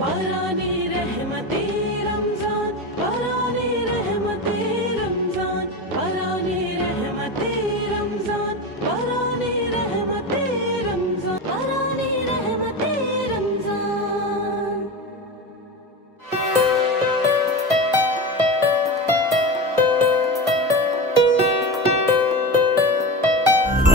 बारानी रहमते रमजान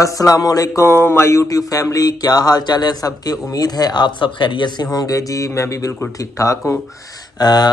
अस्सलाम वालेकुम माय यूट्यूब फैमिली क्या हाल चाल है सबके? उम्मीद है आप सब खैरियत से होंगे। जी, मैं भी बिल्कुल ठीक ठाक हूँ।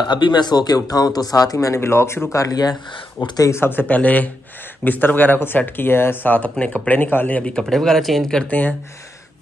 अभी मैं सो के उठा हूँ तो साथ ही मैंने ब्लॉग शुरू कर लिया है। उठते ही सबसे पहले बिस्तर वगैरह को सेट किया है, साथ अपने कपड़े निकाले, अभी कपड़े वगैरह चेंज करते हैं।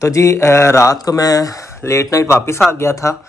तो जी रात को मैं लेट नाइट वापस आ गया था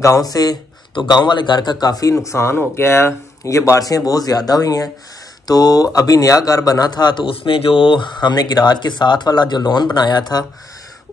गाँव से तो गाँव वाले घर का काफ़ी नुकसान हो गया है। ये बारिशें बहुत ज़्यादा हुई हैं। तो अभी नया घर बना था तो उसमें जो हमने गिराज के साथ वाला जो लॉन बनाया था,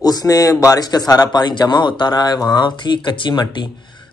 उसमें बारिश का सारा पानी जमा होता रहा है, वहाँ थी कच्ची मिट्टी।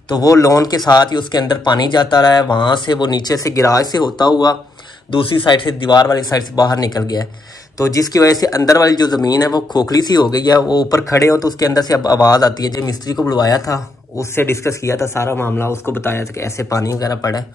तो वो लॉन के साथ ही उसके अंदर पानी जाता रहा है, वहाँ से वो नीचे से गिराज से होता हुआ दूसरी साइड से दीवार वाली साइड से बाहर निकल गया है। तो जिसकी वजह से अंदर वाली जो ज़मीन है, वो खोखली सी हो गई है, वो ऊपर खड़े हो तो उसके अंदर से अब आवाज़ आती है। जो मिस्त्री को बुलवाया था, उससे डिस्कस किया था सारा मामला, उसको बताया था कि ऐसे पानी वगैरह पड़ा है।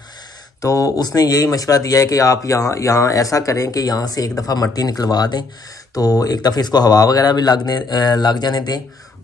तो उसने यही मशवरा दिया है कि आप यहाँ यहाँ ऐसा करें कि यहाँ से एक दफ़ा मट्टी निकलवा दें। तो एक दफ़े इसको हवा वगैरह भी लगने लग जाने दें।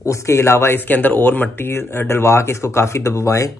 उसके अलावा इसके अंदर और मट्टी डलवा के इसको काफ़ी दबवाएँ।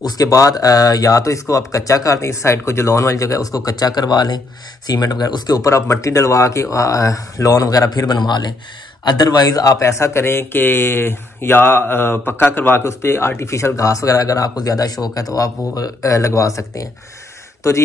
उसके बाद या तो इसको आप कच्चा कर दें इस साइड को, जो लॉन वाली जगह है, उसको कच्चा करवा लें, सीमेंट वगैरह। उसके ऊपर आप मट्टी डलवा के लॉन वगैरह फिर बनवा लें। अदरवाइज़ आप ऐसा करें कि, या पक्का करवा के उस पर आर्टिफिशियल घास वगैरह अगर आपको ज़्यादा शौक है तो आप वो लगवा सकते हैं। तो जी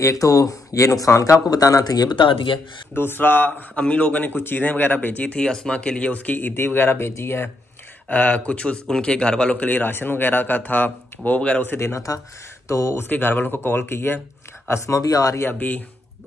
एक तो ये नुकसान का आपको बताना था ये बता दिया। दूसरा अम्मी लोगों ने कुछ चीज़ें वगैरह भेजी थी असमा के लिए उसकी ईदी वगैरह भेजी है। अ, कुछ उस उनके घर वालों के लिए राशन वगैरह का था वो वगैरह उसे देना था तो उसके घर वालों को कॉल की है। असमा भी आ रही है अभी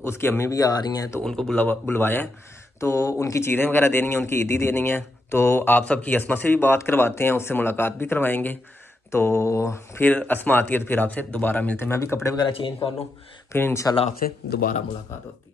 उसकी अम्मी भी आ रही हैं तो उनको बुलवा बुलवाया तो उनकी चीज़ें वगैरह देनी है उनकी ईदी देनी है तो आप सबकी असमा से भी बात करवाते हैं उससे मुलाकात भी करवाएँगे। तो फिर असमा आती है तो फिर आपसे दोबारा मिलते हैं। मैं भी कपड़े वगैरह चेंज कर लूँ फिर इंशाल्लाह आपसे दोबारा मुलाकात होती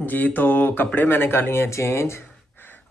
है। जी तो कपड़े मैंने कर लिए हैं चेंज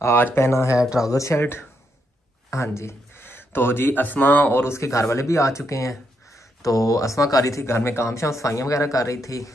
आज पहना है ट्राउज़र शर्ट हाँ जी। तो जी असमा और उसके घर वाले भी आ चुके हैं। तो असमा कर रही थी घर में काम शाम सफाइयाँ वगैरह कर रही थी।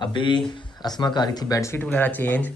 अभी असमा कर रही थी बेडशीट वगैरह चेंज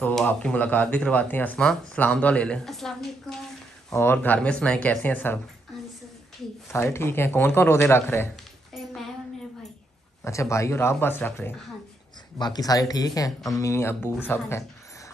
तो आपकी मुलाकात भी करवाते हैं। असमा सलाम दुआ ले। लें और घर में सुनाए कैसे हैं सब? सर ठीक हैं। कौन कौन रोज़े रख रहे हैं? ए, मैं और मेरा भाई। अच्छा भाई और आप बस रख रहे हैं? हाँ बाकी सारे ठीक हैं? अम्मी अबू सब हैं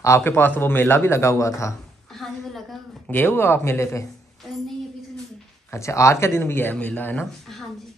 आपके पास तो वो मेला भी लगा हुआ था। हाँ वो लगा हुआ। गए हुए आप मेले पे? नहीं अभी तो नहीं अच्छा आज का दिन भी है मेला है ना? हाँ जी।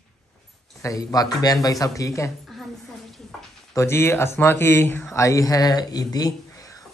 सही। बाकी बहन भाई सब ठीक हैं? हाँ जी सारे ठीक तो जी असमा की आई है ईदी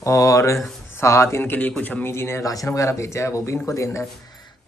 और साथ इनके लिए कुछ अम्मी जी ने राशन वगैरह भेजा है वो भी इनको देना है।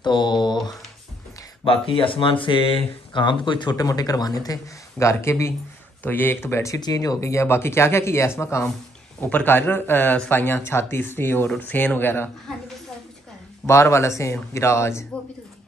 तो बाकी आसमान से काम कोई छोटे मोटे करवाने थे घर के भी तो ये एक तो बेडशीट चेंज हो गई है। बाकी क्या क्या किया इसमें काम? ऊपर कर सफाइयाँ छाती सी और सेन वगैरह? हाँ बाहर वाला सेन गिराज। वो भी धो दी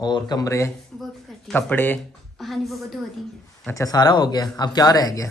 और कमरे? वो भी कर दी कपड़े? हाँ जी वो को धो दी अच्छा सारा हो गया? अब क्या रह गया?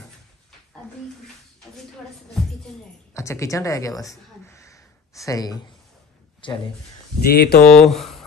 अभी अभी थोड़ा सा किचन रह गया। अच्छा किचन रह गया बस? हाँ सही। चले। जी तो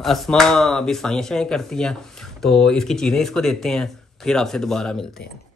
असमा अभी शफाइयाँ करती है तो इसकी चीज़ें इसको देते हैं फिर आपसे दोबारा मिलते हैं।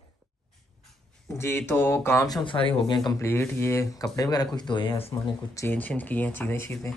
जी तो काम शाम सारे हो गए हैं कंप्लीट ये कपड़े वगैरह कुछ धोए हैं असमा ने कुछ चेंज शेंज किए हैं चीज़ें चीज़ें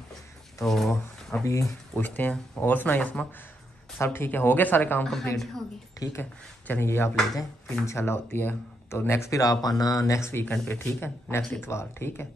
तो अभी पूछते हैं और सुनाइए असमा सब ठीक है? हो गए सारे काम कंप्लीट जी हो गया ठीक है चलिए ये आप ले जाएँ फिर इंशाल्लाह होती है। तो नेक्स्ट फिर आप आना नेक्स्ट वीकेंड पे ठीक है? नेक्स्ट इतवार ठीक है?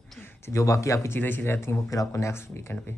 जो। बाकी आपकी चीज़ें चीज़ें रहती हैं वो फिर आपको नेक्स्ट वीकेंड पे।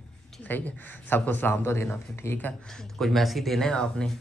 ठीक है? सबको सलाम तो देना फिर ठीक है? तो कुछ मैसेज देना है आपने?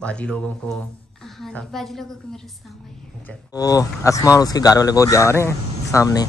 बाजी लोगों को? हाँ जी बाजी लोगों को मेरा सलाम तो उसके घर वाले वो जा रहे हैं सामने।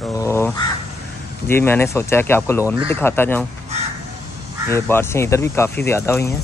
तो जी मैंने सोचा है कि आपको लोन भी दिखाता जाऊँ। ये बारिशें इधर भी काफ़ी ज़्यादा हुई हैं।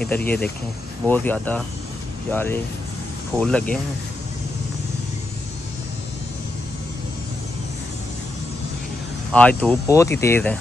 इधर ये देखें बहुत ज़्यादा प्यारे फूल लगे हैं। आज धूप बहुत ही तेज़ है।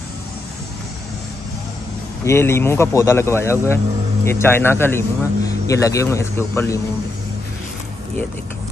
ये लीमू का पौधा लगवाया हुआ है। ये चाइना का लीमू है। ये लगे हुए हैं इसके ऊपर लीमू में ये देखें।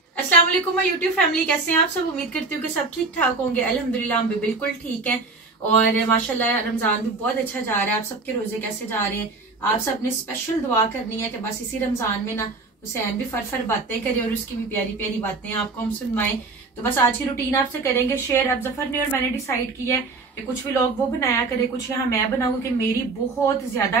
असलम मैं YouTube फैमिली, कैसे हैं आप सब? उम्मीद करती हूँ कि सब ठीक ठाक होंगे। अलहमदिल्ला हम भी बिल्कुल ठीक हैं। और माशाल्लाह, रमज़ान भी बहुत अच्छा जा रहा है। आप सबके रोज़े कैसे जा रहे हैं? आप सबने स्पेशल दुआ करनी है कि बस इसी रमज़ान में ना हुसैन भी फर फर बातें करे और उसकी भी प्यारी प्यारी बातें आपको हम सुनवाएँ। तो बस आज की रूटीन आपसे करेंगे शेयर अब ज़फ़र ने और मैंने डिसाइड किया है कि कुछ भी लोग वो बनाया करे, कुछ यहाँ मैं बनाऊँ कि मेरी बहुत ज़्यादा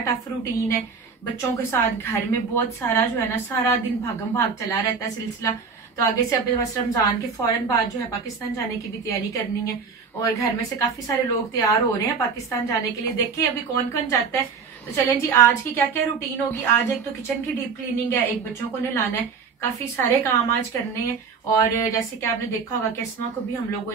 टफ रूटीन है। बच्चों के साथ घर में बहुत सारा जो है ना, सारा दिन भागम भाग चला रहता है सिलसिला। तो आगे से अपने बस रमज़ान के फ़ौरन बाद जो है पाकिस्तान जाने की भी तैयारी करनी है। और घर में से काफ़ी सारे लोग तैयार हो रहे हैं पाकिस्तान जाने के लिए। देखें अभी कौन कौन जाता है। तो चलें जी, आज की क्या क्या रूटीन होगी? आज एक तो किचन की डीप क्लीनिंग है, एक बच्चों को नहलाना है। काफ़ी सारे काम आज करने हैं और जैसे कि आपने देखा होगा कि असमा को भी हम लोगों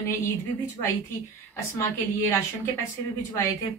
ने ईद भी भिजवाई थी। असमा के लिए राशन के पैसे भी भिजवाए थे।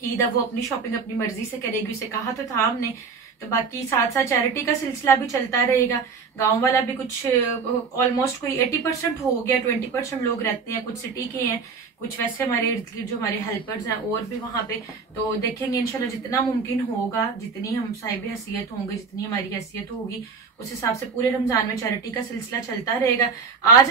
ईद अब वो अपनी शॉपिंग अपनी मर्ज़ी से करेगी, उसे कहा तो था हमने। तो बाकी साथ साथ चैरिटी का सिलसिला भी चलता रहेगा। गाँव वाला भी कुछ ऑलमोस्ट कोई एटी परसेंट हो गया 20 परसेंट लोग रहते हैं, कुछ सिटी के हैं, कुछ वैसे हमारे इर्द गिर्द जो हमारे हेल्पर्स हैं, और भी वहाँ पे। तो देखेंगे, इंशाल्लाह जितना मुमकिन होगा, जितनी हम साहिब हैसियत होंगे, जितनी हमारी हैसियत होगी उस हिसाब से पूरे रमज़ान में चैरिटी का सिलसिला चलता रहेगा। आज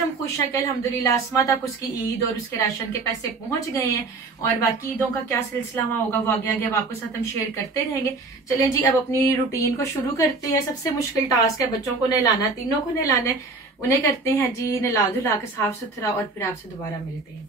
हम खुश हैं कि अलहमदुल्ला आसमा तक उसकी ईद और उसके राशन के पैसे पहुँच गए हैं। और बाकी ईदों का क्या सिलसिला वहाँ होगा, वो आगे आगे साथ हम शेयर करते रहेंगे। चलें जी, अब अपनी रूटीन को शुरू करते हैं। सबसे मुश्किल टास्क है, बच्चों को नहलाना, तीनों को नहलाना है। उन्हें करते हैं जी नला धुला के साफ़ सुथरा और फिर आपसे दोबारा मिलते हैं।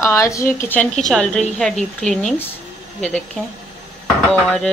आज किचन की चल रही है डीप क्लीनिंग्स ये देखें। और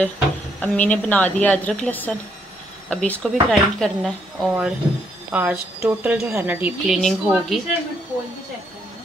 अम्मी ने बना दिया अदरक लहसन। अभी इसको भी ग्राइंड करना है और आज टोटल जो है ना डीप क्लीनिंग होगी।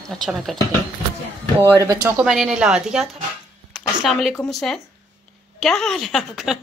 अच्छा मैं करती हूँ। और बच्चों को मैंने नहला दिया था। अस्सलाम वालेकुम हुसैन। क्या हाल है आपका?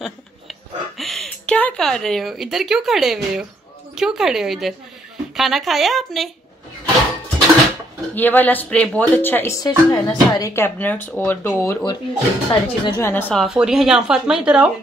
क्या कर रहे हो? इधर क्यों खड़े हुए हो? क्यों खड़े हो इधर? खाना खाया आपने? ये वाला स्प्रे बहुत अच्छा है। इससे जो है ना सारे कैबिनेट्स और डोर और सारी चीज़ें जो है ना साफ़ हो रही है। यहाँ फातिमा इधर आओ।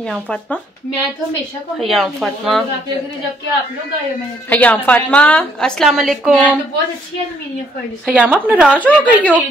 हयाम फातिमा। मैं तो हमेशा को हयाम फातिमा। जबकि आप लोग आए मैं हयाम फातिमा अस्सलाम मैं वालेकुम तो बहुत अच्छी एल्यूमिनियम फॉइल हयाम आप नाराज़ हो गई हो? हो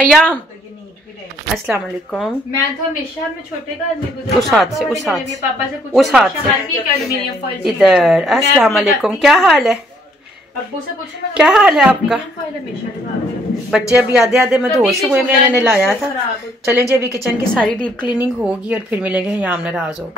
हयाम। अस्सलाम वालेकुम। मैं तो हमेशा अपने छोटे का आदमी को उस हाथ से, उस हाथ से। पापा से पूछो उस हाथ से। एल्यूमिनियम फॉइल इधर अस्सलाम वालेकुम। क्या हाल है? से मैं क्या हाल है आपका? बच्चे अभी आधे आधे में तो होश हुए मैंने नहलाया था। चलें जी अभी किचन की सारी डीप क्लीनिंग होगी और फिर मिलेंगे हयाम नाराज़ हूँ।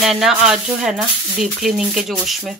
नैना आज जो है ना डीप क्लीनिंग के जोश में।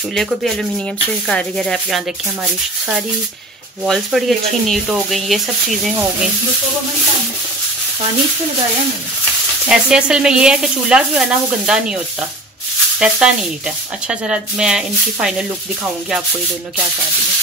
चूल्हे को भी एल्यूमिनियम से कारीगर है आप यहाँ देखें हमारी सारी वॉल्स बड़ी अच्छी नीट हो गई ये सब चीज़ें हो गई। पानी लगाया मैंने। ऐसे असल में ये है कि चूल्हा जो है ना वो गंदा नहीं होता। रहता नीट है अच्छा जरा मैं इनकी फाइनल लुक दिखाऊँगी आपको ये दोनों क्या कर रही है।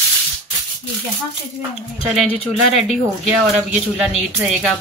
ये यहाँ से जो है ना चलें जी चूल्हा रेडी हो गया और अब ये चूल्हा नीट रहेगा।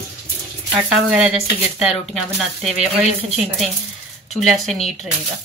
आटा वगैरह जैसे गिरता है रोटियाँ बनाते हुए ऑयल से छीनते हैं चूल्हा से नीट रहेगा।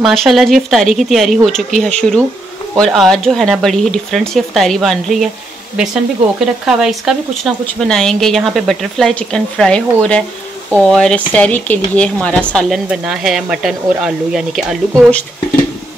माशाल्लाह जी इफ्तारी की तैयारी हो चुकी है शुरू और आज जो है ना बड़ी ही डिफरेंट सी इफ्तारी बन रही है। बेसन भी गो के रखा हुआ है इसका भी कुछ ना कुछ बनाएँगे। यहाँ पे बटरफ्लाई चिकन फ्राई हो रहा है और सैरी के लिए हमारा सालन बना है मटन और आलू, यानी कि आलू गोश्त।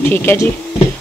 ठीक है जी।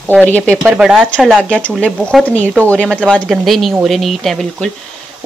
और ये पेपर बड़ा अच्छा लग गया, चूल्हे बहुत नीट हो रहे हैं मतलब आज गंदे नहीं हो रहे, नीट हैं बिल्कुल।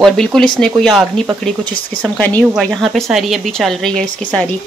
और बिल्कुल इसने कोई आग नहीं पकड़ी, कुछ इस किस्म का नहीं हुआ। यहाँ पे सारी अभी चल रही है इसकी सारी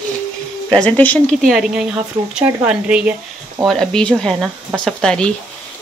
प्रेजेंटेशन की तैयारियाँ, यहाँ फ्रूट चाट बन रही है। और अभी जो है ना, बस अफ्तारी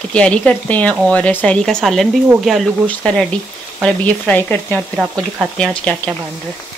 की तैयारी करते हैं और सैरी का सालन भी हो गया, आलू गोश्त का रेडी और अभी ये फ्राई करते हैं और फिर आपको दिखाते हैं आज क्या क्या बन रहा है।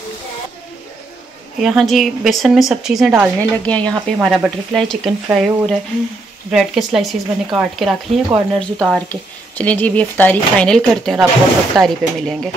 यहाँ जी बेसन में सब चीज़ें डालने लगे हैं। यहाँ पे हमारा बटरफ्लाई चिकन फ्राई हो रहा है। ब्रेड के स्लाइसेस मैंने काट के रख लिए कॉर्नर्स उतार के। चलिए जी अभी अफ्तारी फाइनल करते हैं और आपको अफ्तारी पे मिलेंगे।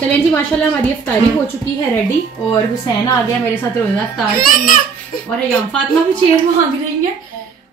चलें जी माशाल्लाह हमारी अफ्तारी हो चुकी है रेडी और हुसैन आ गया मेरे साथ रोजा अफ्तार करने। और यम फातिमा भी चेयर मांग रही है।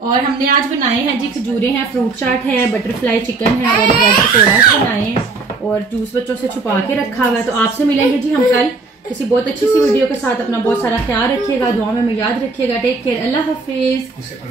और हमने आज बनाए हैं जी खजूरे हैं फ्रूट चाट है बटरफ्लाई चिकन है और ब्रेड पकौड़ा बनाए हैं। और जूस बच्चों से छुपा के रखा हुआ है। तो आपसे मिलेंगे जी हम कल। किसी बहुत अच्छी सी वीडियो के साथ अपना बहुत सारा ख्याल रखिएगा दुआ में हमें याद रखिएगा। टेक केयर अल्लाह हाफिज।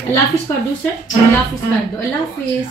अल्लाह हाफिज कर दो सर अल्लाह हाफिज कर दो। अल्लाह हाफिज।